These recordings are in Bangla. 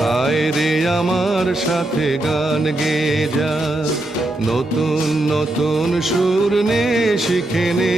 আয় রে আমার সাথে গান গেয়ে যা। নতুন নতুন সুর নে, শিখে নে।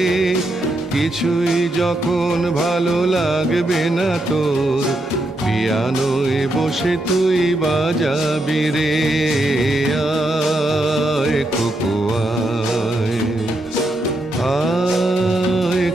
কিছুই যখন ভালো লাগবে না তোর, পিয়ানোয় বসে তুই বাজাবি রে। আয় কুকুয়ায়। আয়